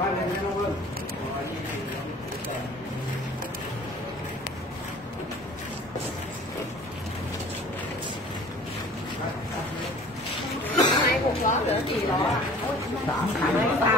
บ้านเลยนะน้องเบิ้ล ทำไมหกล้อเหลือสี่ล้ออะ สามขัน ไม่เปล่า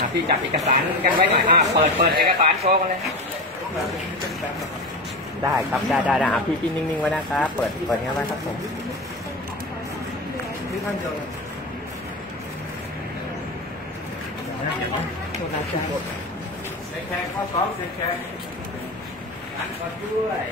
อะพี่จับเอกสารกันไว้หน่อยอะเปิดเปิดเอกสารโชว์กันเลย ได้ครับได้ได้ได้อะ พี่พี่นิ่งๆไว้นะครับ เปิดเปิดเงี้ยไว้ครับผมที่ท่านเดียวเซ็นแคร์ข้อสองเซ็นแคร์อ่านก็ด้วย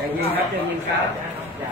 อย่างยิงครับอย่างยิงครับอย่า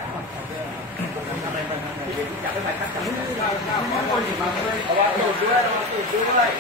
จับไปใส่ครับจับมือเราเราคนอยู่มาเลยเอาว่าตูดด้วยเอาว่าตูดด้วย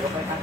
ยกไปครับ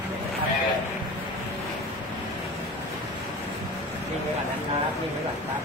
นิ่ง ไว้ก่อนนะครับนิ่งไว้ก่อนครับ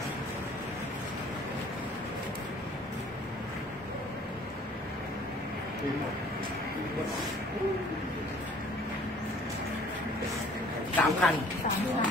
สามคัน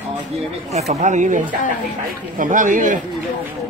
อ๋อยีไม่สัมภาษณ์อย่างนี้เลยจับจากไอ้สายทีสัมภาษณ์อย่างนี้เลย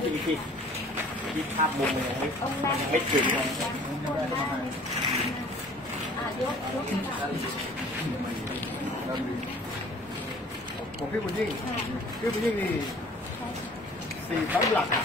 ที่ที่ที่ภาพมุมมันยังไม่ยังไม่ถึงเลย ผมพี่บุญยิ่งพี่บุญยิ่งนี่สี่ครั้งหลักอะ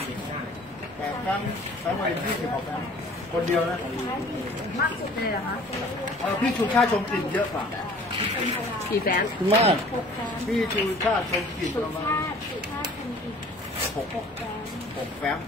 แปดครั้งครั้งวันยี่สิบกว่าครั้งคนเดียวนะมากสุดเลยเหรอคะเออพี่ชูชาติชมกลิ่นเยอะกว่ากี่แฟนมากพี่ชูชาติชมกลิ่นประมาณสุภาพเป็นอีกหกหกแสนหกแฟ้ม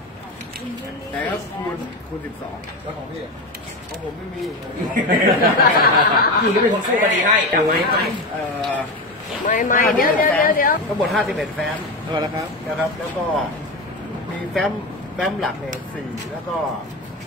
แต่ก็คูณคูณสิบสองแล้วของพี่ของผมไม่มีพี่ก็เป็นคนสู้คดีให้จับไว้เอ่อ ไม่ไม่เดี๋ยวเดี๋ยวเดี๋ยวเดี๋ยวทั้งหมด51 แฟ้มเออนะครับนะครับ แล้วก็มีแฟ้มแฟ้มหลักเนี่ยสี่แล้วก็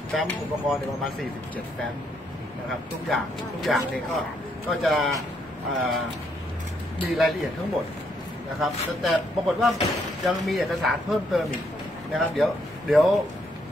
แฟ้มอุปกรณ์เนี่ยประมาณ 47 แฟ้มนะครับทุกอย่างทุกอย่างเนี่ยก็ก็จะเอ่อมีรายละเอียดทั้งหมดนะครับแต่แต่ปรากฏว่ายังมีเอกสารเพิ่มเติมอีกนะครับ เดี๋ยวเดี๋ยว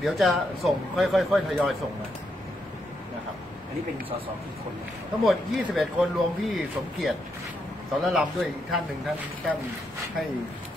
เดี๋ยวจะส่งค่อยๆค่อยๆทยอยส่งมานะครับ อันนี้เป็นสสกี่คน ทั้งหมด 21 คนรวมพี่สมเกียรติ สรลำด้วยอีกท่านหนึ่งท่านท่านให้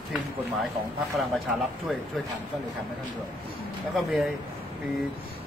ทีมกฎหมายของพรรคพลังประชารัฐช่วยช่วยทำก็เลยทำให้ท่านด้วย แล้วก็มีมี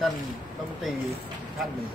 ท่านรัฐมนตรีท่านหนึ่ง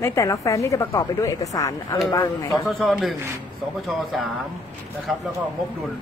ในแต่ละแฟ้มนี่จะประกอบไปด้วยเอกสารอะไรบ้างไหมสคะสชหนึ่งสปชสามนะครับ แล้วก็งบดุล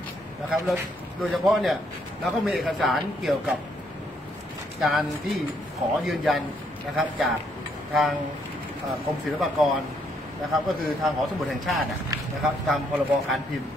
นะครับ แล้วโดยเฉพาะเนี่ยเราก็มีเอกสารเกี่ยวกับการที่ขอยืนยันนะครับจากทางเอ่อกรมศิลปากร นะครับ ก็คือทางหอสมุดแห่งชาตินะครับตามพรบการพิมพ์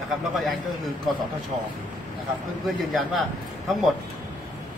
นะครับ แล้วก็อันก็คือกสทชนะครับเพื่อเพื่อยืนยันว่าทั้งหมด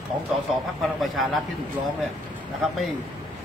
ของสสพักพลังประชารัฐที่ถูกร้องเนี่ยนะครับ ไม่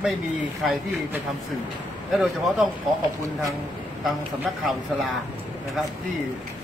ไม่มีใครที่ไปทำสื่อ และโดยเฉพาะต้องขอขอบคุณทางทางสำนักข่าวอิสลานะครับ ที่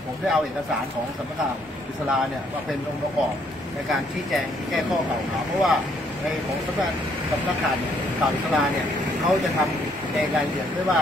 ผมได้เอาเอกสารของสำนักข่าวอิสลาเนี่ยมาเป็นองค์ประกอบในการชี้แจงแก้ข้อกล่าวหาเพราะว่าในของสำนักสำนักข่าวข่าวอิสลาเนี่ยเขาจะทำ ในรายละเอียดด้วยว่า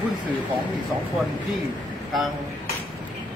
หุ้นสื่อของอีกสองคนที่ทาง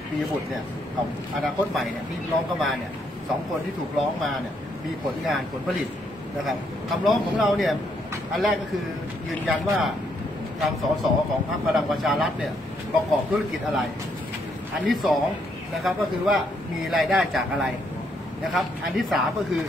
ปีบุตรเนี่ยของอนาคตใหม่เนี่ยที่ร้องเข้ามาเนี่ยสองคนที่ถูกร้องมาเนี่ยมีผลงานผลผลิตนะครับคำร้องของเราเนี่ยอันแรกก็คือยืนยันว่าทางสสของพรรคพลังประชารัฐเนี่ยประกอบธุรกิจอะไร อันที่สองนะครับก็คือว่ามีรายได้จากอะไรนะครับ อันที่สามก็คือ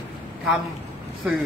ทำสื่อ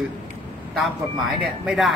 ตามกฎหมายเนี่ยไม่ได้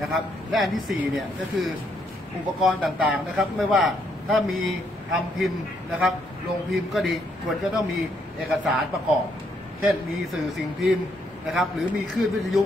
นะครับและอันที่สี่เนี่ยก็คืออุปกรณ์ต่างๆนะครับ ไม่ว่าถ้ามีทำพิมพ์นะครับลงพิมพ์ก็ดีควรจะต้องมีเอกสารประกอบ เช่นมีสื่อสิ่งพิมพ์นะครับ หรือมีคลื่นวิทยุ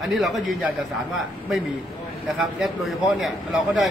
อันนี้เราก็ยืนยันกับศาลว่าไม่มีนะครับและโดยเฉพาะเนี่ยเราก็ได้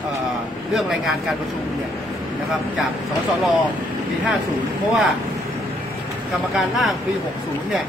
เเรื่องรายงานการประชุมเนี่ยนะครับจากสสรปี 50 เพราะว่ากรรมการร่างปี 60 เนี่ย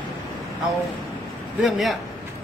เอาเรื่องเนี้ย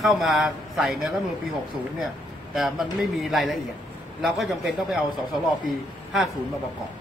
เข้ามาใส่ในรัฐธรรมนูญปี 60 เนี่ย แต่มันไม่มีรายละเอียด เราก็จำเป็นต้องไปเอาสสรปี 50 มาประกอบ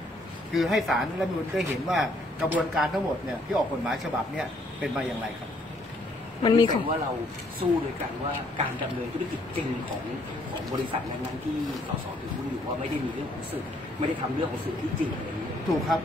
คือให้ศาลรัฐธรรมนูญได้เห็นว่ากระบวนการทั้งหมดเนี่ยที่ออกกฎหมายฉบับเนี่ยเป็นมาอย่างไรครับ มันมีแสดงว่าเราสู้โดยกันว่าการดำเนินธุรกิจจริงของของบริษัทนั้นๆที่สสถือหุ้นอยู่ว่าไม่ได้มีเรื่องของสื่อไม่ได้ทำเรื่องของสื่อที่จริงอะไรอย่างนี้ถูกครับ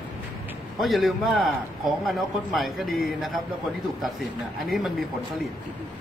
เพราะอย่าลืมว่าของอนาคตใหม่ก็ดีนะครับ แล้วคนที่ถูกตัดสิทธิ์เนี่ยอันนี้มันมีผลผลิต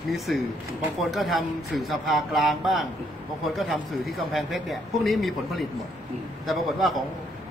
มีสื่อบางคนก็ทำสื่อสภากลางบ้าง บางคนก็ทำสื่อที่กำแพงเพชรเนี่ยพวกนี้มีผลผลิตหมดอืมแต่ปรากฏว่าของ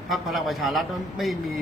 พรรคพลังประชารัฐนั้นไม่มี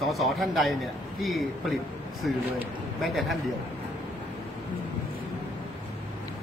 สสท่านใดเนี่ยที่ผลิตสื่อเลยแม้แต่ท่านเดียว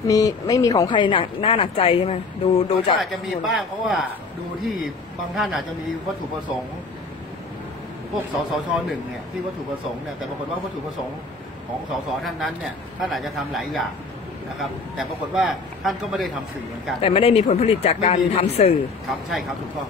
มีไม่มีของใครหนักหน้าหนักใจใช่ไหมดูดูจากอาจจะมีบ้างเพราะว่าดูที่บางท่านอาจจะมีวัตถุประสงค์ พวกสสชหนึ่งเนี่ยที่วัตถุประสงค์เนี่ยแต่ปรากฏว่าวัตถุประสงค์ของสสท่านนั้นเนี่ยท่านอาจจะทำหลายอย่างนะครับ แต่ปรากฏว่าท่านก็ไม่ได้ทำสื่อเหมือนกัน แต่ไม่ได้มีผลผลิตจากการทำสื่อครับใช่ครับถูกต้อง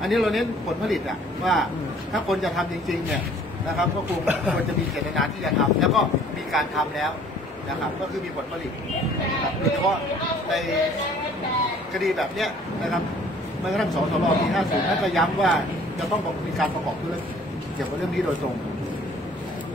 อันนี้เราเน้นผลผลิตอะว่าถ้าคนจะทำจริง ๆ เนี่ยนะครับ ก็คงควรจะมีเจตนาที่จะทำแล้วก็มีการทำแล้วนะครับ ก็คือมีผลผลิตนะครับโดยเฉพาะในคดีแบบเนี้ยนะครับเมื่อกระทั่งสสรปี50ท่านก็ย้ำว่าจะต้องมีการประกอบธุรกิจเกี่ยวกับเรื่องนี้โดยตรง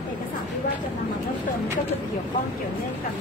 เอกสารที่ว่าจะนำมาเพิ่มเติมก็คือเกี่ยวข้องเกี่ยวเนื่องกัน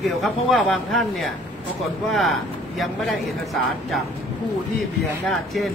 เกี่ยวครับเพราะว่าบางท่านเนี่ยปรากฏว่ายังไม่ได้เอกสารจากผู้ที่มีอำนาจเช่น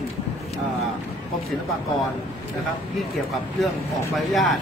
เอ่อกรมศิลปากรนะครับที่เกี่ยวกับเรื่องออกใบอนุญาต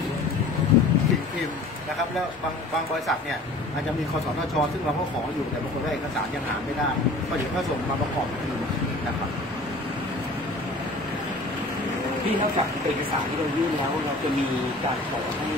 สิ่งพิมพ์นะครับ แล้วบางบางบริษัทเนี่ยอาจจะมีคสทช ซึ่งเราก็ขออยู่แต่บางคนได้เอกสารยังหาไม่ได้ ก็เดี๋ยวก็ส่งมาประกอบอีกทีนะครับ ที่นอกจากเอกสารที่เรายื่นแล้ว เราจะมีการขอให้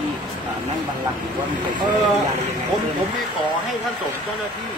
อ่านั่งบัลลังก์หรือว่ามีการเอเซ็นอสัญญาอะไรยังไงผมเพิ่มผมมีขอให้ท่านส่งเจ้าหน้าที่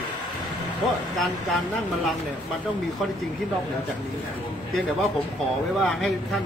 เพราะการการนั่งบัลลังก์เนี่ยมันต้องมีข้อเท็จจริงที่นอกเหนือจากนี้นะเพียงแต่ว่าผมขอไว้ว่าให้ท่าน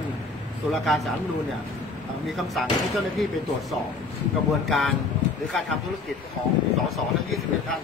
ตุลาการศาลรัฐธรรมนูญเนี่ยเอ่อ มีคำสั่งให้เจ้าหน้าที่ไปตรวจสอบกระบวนการ หรือการทำธุรกิจของสสทั้ง 21 ท่าน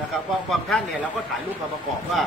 นะครับว่าบางท่านเนี่ยเราก็ถ่ายรูปมาประกอบว่า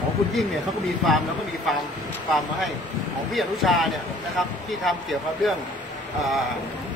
ของคุณยิ่งเนี่ยเขาก็มีฟาร์มแล้วก็มีฟาร์มฟาร์มมาให้ของพี่อนุชาเนี่ยนะครับที่ทำเกี่ยวกับเรื่อง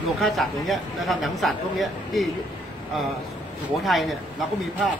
โรงฆ่าสัตว์อย่างเงี้ยนะครับหนังสัตว์พวกเนี้ยที่สุโขทัยเนี่ยเราก็มีภาพ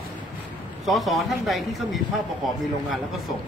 สสท่านใดที่เขามีภาพประกอบมีโรงงานแล้วก็ส่ง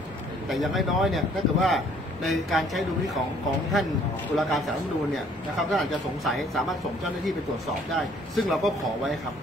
แต่ยังไม่น้อยเนี่ยถ้าเกิดว่า ในการใช้ดุลพินิจของของท่านตุลาการศาลรัฐธรรมนูญเนี่ยนะครับท่านอาจจะสงสัยสามารถส่งเจ้าหน้าที่ไปตรวจสอบได้ ซึ่งเราก็ขอไว้ครับ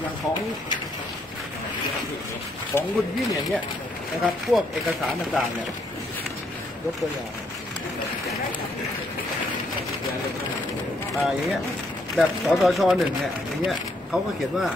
อย่างของของคุณยิ่งอย่างเนี้ยนะครับพวกเอกสารต่างๆเนี่ยยกตัวอย่างอ่าอย่างเงี้ยแบบสสชหนึ่งเนี่ยอย่างเงี้ยเขาก็เขียนว่า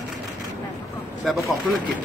แบบประกอบธุรกิจ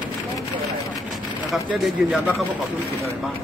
นะครับจะได้ยืนยันว่าเขาประกอบธุรกิจอะไรบ้าง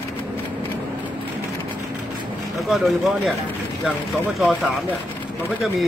แล้วก็โดยเฉพาะเนี่ยอย่างสปชสามเนี่ยมันก็จะมี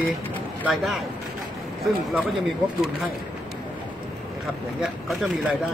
รายได้ ซึ่งเราก็จะมีงบดุลให้นะครับอย่างเงี้ยเขาจะมีรายได้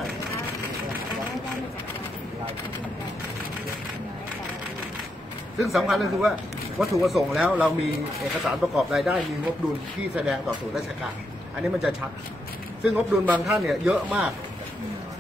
ซึ่งสำคัญก็คือว่าวัตถุประสงค์แล้วเรามีเอกสารประกอบรายได้มีงบดุลที่แสดงต่อส่วนราชการ อันนี้มันจะชัด ซึ่งงบดุลบางท่านเนี่ยเยอะมาก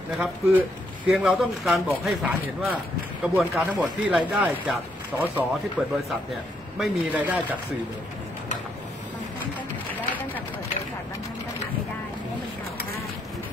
นะครับ คือ เพียงเราต้องการบอกให้ศาลเห็นว่ากระบวนการทั้งหมดที่รายได้จากสสที่เปิดบริษัทเนี่ยไม่มีรายได้จากสื่อเลยนะครับางท่านก็หาได้ตั้งแต่เปิดบริษัทบางท่านก็หาไม่ได้เพราะว่ามันเก่ามาก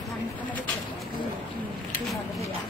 ท่านก็ไม่ได้เก็บไว้ที่ที่ที่เราจะพยายาม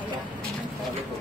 พยายามทำให้เปิด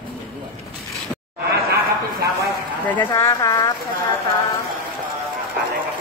ช้าๆครับพี่ช้าไว้เดินช้าๆครับช้าๆครับ ผ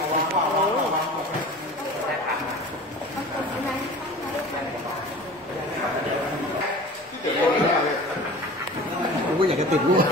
ม ก็อยากจะติดรูป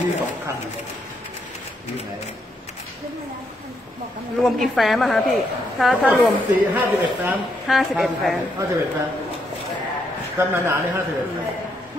มีสองคันอยู่ไหนรวมกี่แฟ้มอะคะพี่ ถ้าถ้ารวมสี่ห้าสิบเอ็ดแฟ้ม51แฟ้มห้าสิบเอ็ดแฟ้มแฟ้มหนาๆเนี่ยห้าสิบเอ็ดแฟ้ม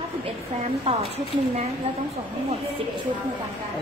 51 แฟ้มต่อชุดหนึ่งนะ แล้วต้องส่งให้หมด 10 ชุดในวันการ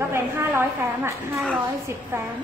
ก็เป็น 500 แฟ้มอะ 510 แฟ้ม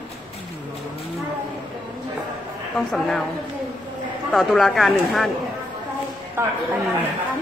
ต้องสำเนา ต่อตุลาการหนึ่งท่านต่อไปท่าน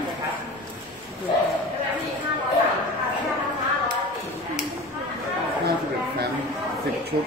ห้าสิบเอ็ดแฟ้มสิบชุด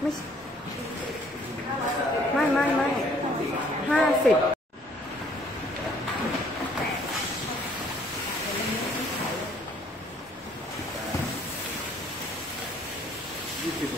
ไม่ใช่ไม่ไม่ไม่ห้าสิบ ยี่สิบ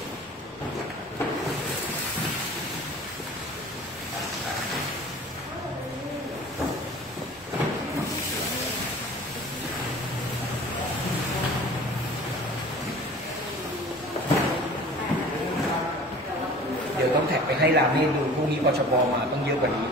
ลาเมดดูพรุ่งนี้ปชปมาต้องเยอะกว่านี้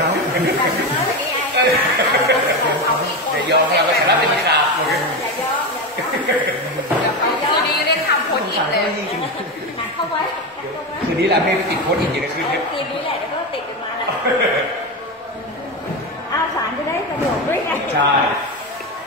ครับจะยอมเราไปรับเป็นข่าวคืนนี้เรียกทำโพสต์อีกเลยหนักเข้าไว้หนักเข้าไว้คืนนี้ลาเมดไปติดโพสต์อีกอย่างคืนนี้คืนนี้แหละแล้วก็ติดกันมาแล้วอ้าวสารจะได้สะดวกด้วยไงใช่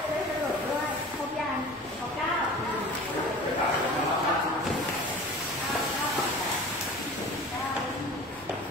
ได้สะดวกด้วยครบยังครบเก้า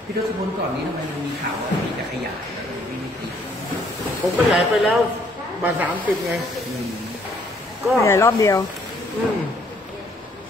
พี่ทศพลก่อนนี้ทำไมมันมีข่าวว่ามีจะขยายแล้วไม่มีติดผมขยายไปแล้วมาสามสิบไง ก็ใหญ่รอบเดียว อืม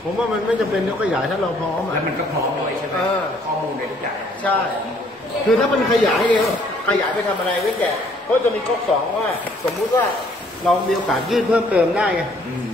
ผมว่ามันไม่จำเป็นต้องขยายถ้าเราพร้อมอะแล้วมันก็พร้อมด้วยใช่ไหมเออข้อมูลในทุกอย่างใช่ คือถ้ามันขยายเนี่ยขยายไปทำอะไรไม่แก่ก็จะมีก๊อกสองว่า สมมุติว่าเรามีโอกาสยื่นเพิ่มเติมได้ไงอืม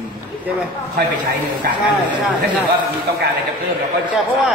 ใช่ไหมค่อยไปใช้ในโอกาสนั้นเลยใช่ใช่ถ้าเกิดว่ามีต้องการอะไรจะเพิ่มเราก็ใช่เพราะว่า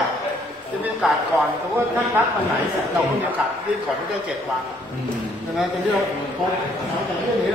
จะมีโอกาสก่อนแต่ว่าถ้านัดวันไหนเนี่ยเราก็มีโอกาสยื่นก่อนที่จะเจ็ดวันอืมดังนั้นตอนที่เราพอหลังจากเรื่องนี้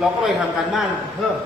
เราก็ไปทำการบ้านเพิ่ม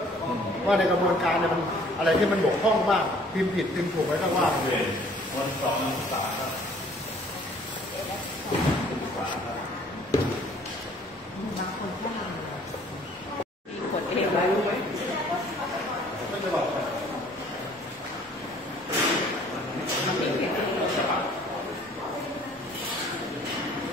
ว่าในกระบวนการเนี่ยมันอะไรที่มันบกพร่องบ้างพิมพ์ผิดพิมพ์ถูกไว้ก็ว่าไปเลยต้นฉ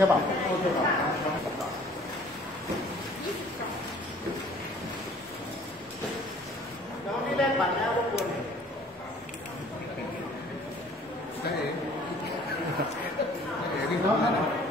ฉบับน้องนี่แลกบัตรแล้วรบกวนใช่ดีน้องนะ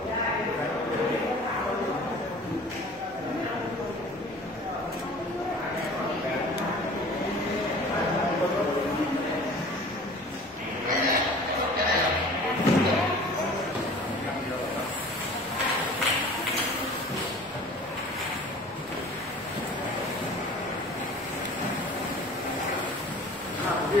พี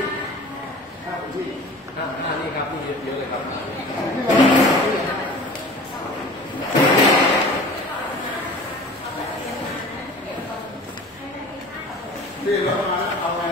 ่เรามาแล้วเอาไง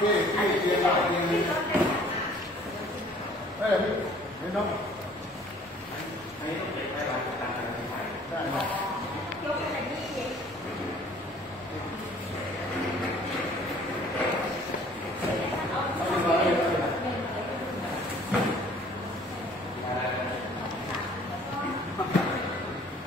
พี่พี่เรียนหลักเรียนไม่ได้พี่เรียนน้องได้ครับ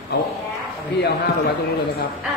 เอาพี่เอาห้าไปไว้ตรงนี้เลยไหมครับ อะ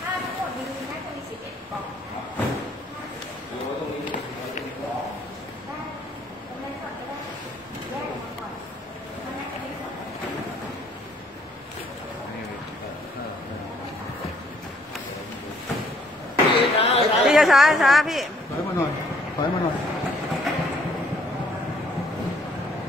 ถ้าทั้งหมดมีน่าจะมีสิบเอ็ดกล่องหรือว่าตรงนี้ได้ตรงนั้นก่อนก็ได้แยกออกมาก่อนมันน่าจะมีสอง พี่ ช้าช้าพี่ถอยมาหน่อยถอยมาหน่อย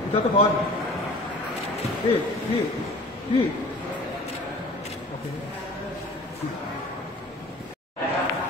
เจ้าตะพรพี่พี่พี่โอเค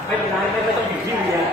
ไม่เป็นไรไม่ไม่ต้องอยู่ที่เรียน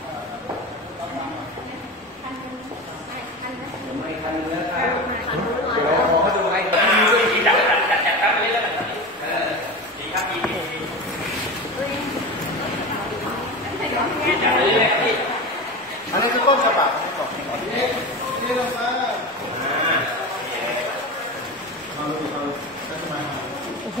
เโห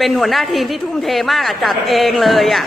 เป็นหัวหน้าทีมที่ทุ่มเทมากอะจัดเองเลยอะ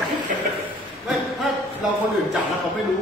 ไม่ถ้าเราคนอื่นจับแล้วเขาไม่รู้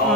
อื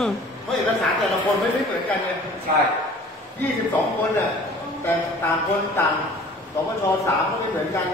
มเพราะเอกสารแต่ละคนไม่ไม่เหมือนกันไงใช่ยี่สิบสองคนน่ะแต่ต่างคนต่างสปชสามก็ไม่เหมือนกัน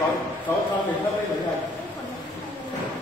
สองสองชหนึ่งก็ไม่เหมือนกัน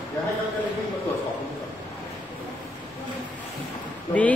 เดี๋ยวให้เจ้าหน้าที่มาตรวจสอบดูก่อนดี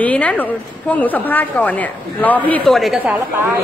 ดีนะหนูพวกหนูสัมภาษณ์ก่อนเนี่ย รอพี่ตรวจเอกสารแล้วตาย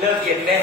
เลิกเย็นแน่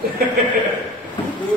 คือ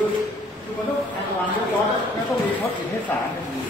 คือมันต้องทำงานเรียบร้อยแล้วต้องมีพจน์อิทธิสารอย่างนี้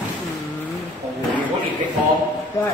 โอ้โหมีคนอีกไปพร้อมได้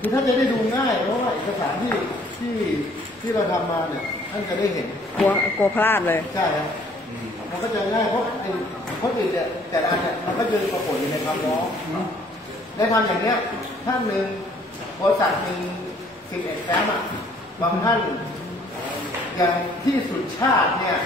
คือท่านจะได้ดูง่ายเพราะว่าเอกสารที่ที่ที่เราทำมาเนี่ยท่านจะได้เห็นกลัวกลัวพลาดเลยใช่ครับมันก็จะง่ายเพราะไอ้คนอื่นเนี่ยแต่ละอันเนี่ยมันก็จะปรากฏอยู่ในคำร้องได้ทำอย่างเนี้ยท่านหนึ่งบริษัทหนึ่งสิบเอ็ดแฟ้มอะบางท่าน อย่างที่สุดชาติเนี่ย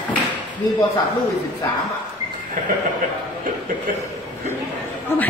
มีบริษัทลูกอีกสิบสามอะทำไม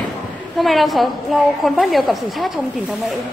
ทำไมเราสองเราคนบ้านเดียวกับสุชาติชมกลิ่นทำไมเอง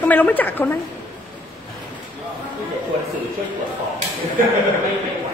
ทำไมเราไม่จักคนนั้นชวนสื่อช่วยตรวจสอบไม่ไม่ไหว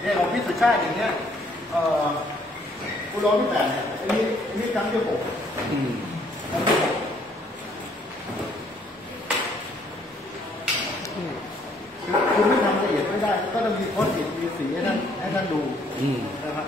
เนี่ยของพี่สุชาติอย่างเนี้ยเอ่อกูร้องที่แปดเนี่ยอันนี้อันนี้ครั้งที่หกครั้งที่หกคือคือ ไม่ทำละเอียดไม่ได้ ก็ต้องมีโพสต์อิทมีสีให้ท่านให้ท่านดูนะครับ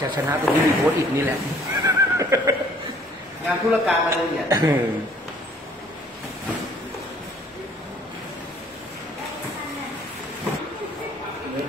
จะชนะตรงที่มีโค้ดอีกนี่แหละ งานธุรการมันละเอียด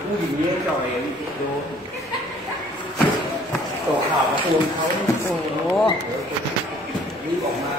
ผู้หญิงเลี้ยงจ่อยดูตัวข่าวกระทรวงเขาโอ้โหรีบออกมา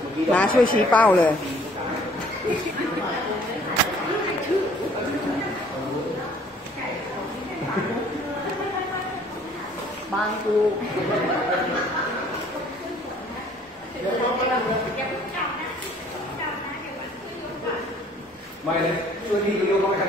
เมื่อกี้น้าช่วยชี้เป้าเลย บ้างกูไม่เลยช่วยพี่ก็ยกเข้าไปครับ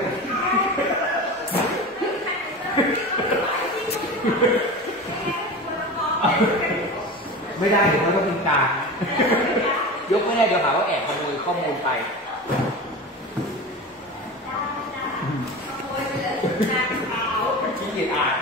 ไม่ได้เดี๋ยวเขาต้องเป็นกายกไม่ได้เดี๋ยวหาว่าแอบขโมยข้อมูลไป ขี้เกียจอ่าน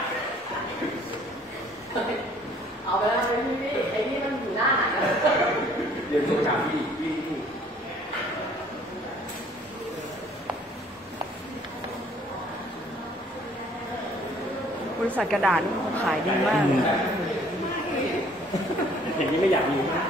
เอาไปแล้วไอ้นี่ไอ้นี่มันอยู่หน้าไหน เดี๋ยวจะถามพี่พี่พี่ บ ริษัทกระดาษนี่ขายดีมากเลยอย่างนี้ไม่อยากมีนะ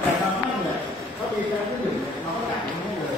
แต่บางท่านเนี่ยเขามีการที่หนึ่งเนี่ยเราก็จ่ายให้เลย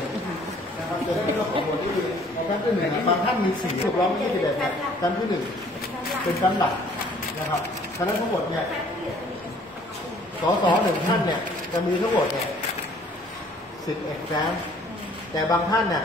นะครับจะได้ไม่ต้องกังวลที่ในการที่หนึ่งเนี่ยบางท่านมีสีถูกร้องยี่สิบเอ็ดเนี่ยการที่หนึ่งเป็นการหลักนะครับฉะนั้นทั้งหมดเนี่ยสสหนึ่งท่านเนี่ยจะมีทั้งหมดเนี่ยสิบเอ็ดแฟ้มแต่บางท่านเนี่ย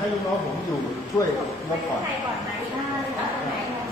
ให้ลูกน้องผมอยู่ช่วยงบก่อน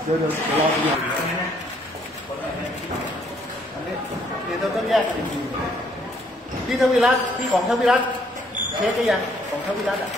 เดี๋ยวเดี๋ยวรอไปดูอันนี้เดี๋ยวเราต้องแยกเป็นทีพี่ทวิรัตน์พี่ของทวิรัตน์เช็คได้ยังของทวิรัตน์อะ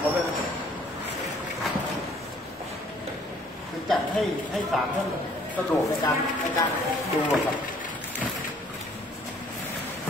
ขอเป็นคือจัดให้ให้สามท่านสะดวกในการในการดูอะครับ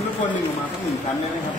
ทุกคนหนึ่งออกมาต้องหนึ่งชั้นได้ไหมครับ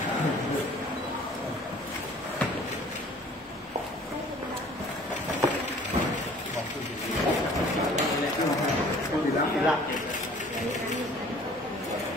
คุณศิระศิ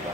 ระ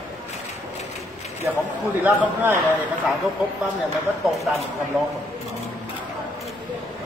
อย่าของคุณศิระเขาง่ายเลยเอกสารเขาครบปั๊บเนี่ยมันก็ตรงตามคำร้องหมด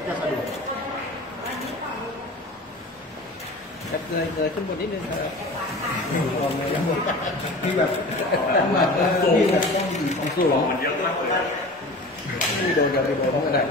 จะสะดวกจะเกยเกยขึ้นบนนิดนึงครับที่แบบต้องแบบต้องสู้ต้องสู้หรอเพี่โดนเดียวไปโดนเมื่อไหร่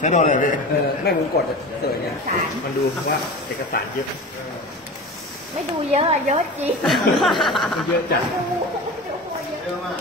ไม่โดนอะไรพี่เออไม่ผมกดเสิร์ชเนี่ยสารมันดูว่าเอกสารเยอะ ไม่ดูเยอะเยอะจริงเยอะจัดเยอะมาก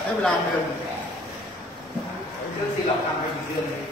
ใช้เวลาเดินเรื่องที่เราทำไปอีกเรื่องหนึง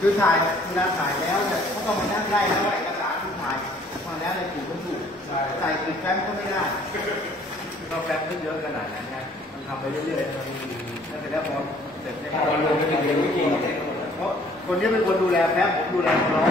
คือถ่ายเนี่ยเวลาถ่ายแล้วเนี่ยก็ต้องมานั่งไล่แล้วว่าเอกสารที่ถ่ายมาแล้วในถูกไม่ถูกใส่ติดแฟ้มก็ไม่ได้เราแป๊บขึ้นเยอะขนาดนั้นนะมันทำไปเรื่อยๆมันมีแล้ว เสร็จแล้วพอเสร็จพองไปถึงเรียนวิธีเพราะคนนี้เป็นคนดูแลแฟ้ผมดูแลน้อง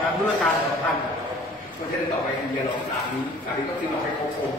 งานธุรการสำคัญคนจะได้ต่อไปเรียนรองสามนี้สามนี้ต้องติดต่อให้ครบองค์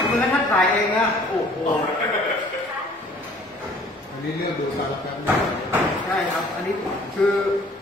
คือมันท่านถ่ายเองนะโอ้โหอันนี้เรื่องดูการรับแป๊บนึงใช่ครับ อันนี้คือ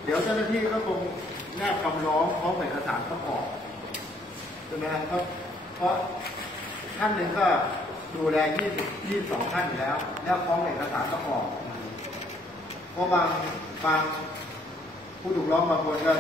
เดี๋ยวเจ้าหน้าที่ก็คงแนบคำร้องพร้อมเอกสารประกอบใช่ไหมครับเพราะ ท่านหนึ่งก็ดูแล20 22ท่านอยู่แล้ว แล้วพร้อมเอกสารประกอบเพราะบางบางผู้ถูกร้องบางคนก็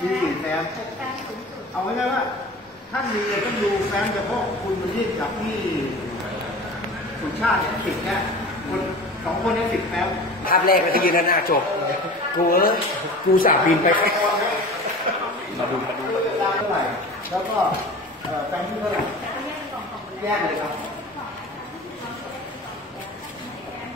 มีสี่แฟ้มเอาไว้เลยว่า ท่านมีต้องดูแฟ้มเฉพาะคุณประทีปกับพี่สุชาติเนี่ยสิบแค่คนสองคนเนี้สิบแฟ้มภาพแรกก็จะยืนหน้าจบ กูเอ้ยกูสาบบินไป มาดูมาดูเวลาเท่าไหร่แล้วก็ เอ่อแฟนที่เท่าไหร่แยกเลยครับ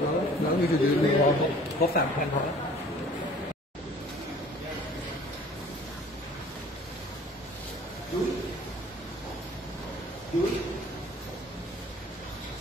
แล้วแล้วนี่จะยืนรอเขา ครบสามพันพอ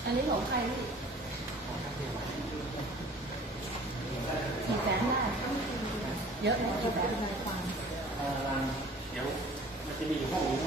อันนี้ของใครลูกกี่แสนได้เยอะนะกี่แสนในความ เดี๋ยวมันจะมีห้องนี้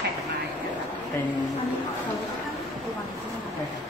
แข็งไม้ เป็น เราจะตั้งตัววันใช่ไหมคะ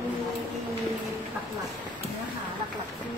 มีมีหลักๆเนื้อ หาหลักๆที่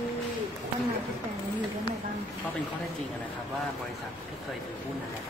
ข้างในที่เป็นมีเรื่องอะไรบ้างก็เป็นข้อเท็จจริงนะครับว่าบริษัทที่เคยถือหุ้นนะครับ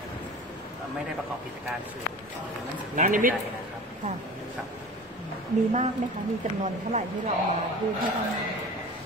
ไม่ได้ประกอบกิจการสื่อหรือหนังสือร้านนิมิตใดๆนะครับค่ะครับ มีมากไหมคะมีจำนวนเท่าไหร่ที่เรามาดูให้ได้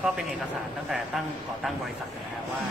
ก็เป็นเอกสารตั้งแต่ตั้งก่อตั้งบริษัทนะครับว่า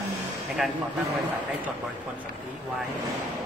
ในการก่อตั้งบริษัทได้จดบริคลสนธิไว้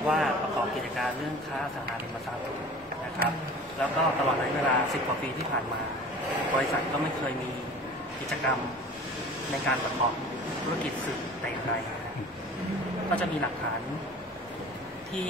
ว่าประกอบกิจการเรื่องค้าอสังหาริมทรัพย์นะครับ แล้วก็ตลอดระยะเวลา 10 กว่าปีที่ผ่านมา บริษัทก็ไม่เคยมีกิจกรรม ในการประกอบธุรกิจสื่อแต่อย่างใดนะครับก็จะมีหลักฐานที่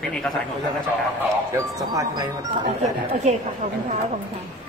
เป็นเอกสารของทางราชการ เดี๋ยวสภาพข้างในมัน โอเคโอเคค่ะขอบคุณค่ะขอบคุณค่ะนั่นเลย